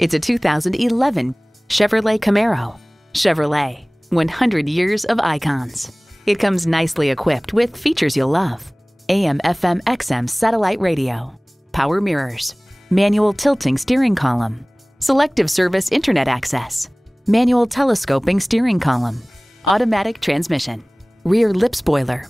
It's a 2011 Chevrolet Camaro. Chevrolet, 100 years of icons. It comes nicely equipped with features you'll love AM, FM, XM satellite radio, power mirrors, manual tilting steering column, selective service internet access, manual telescoping steering column, automatic transmission, rear lip spoiler,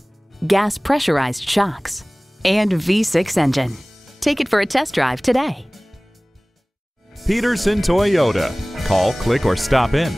gas pressurized shocks, and V6 engine. Take it for a test drive today. Peterson Toyota. Call, click, or stop in.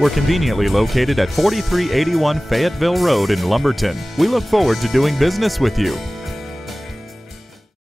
We're conveniently located at 4381 Fayetteville Road in Lumberton. We look forward to doing business with you.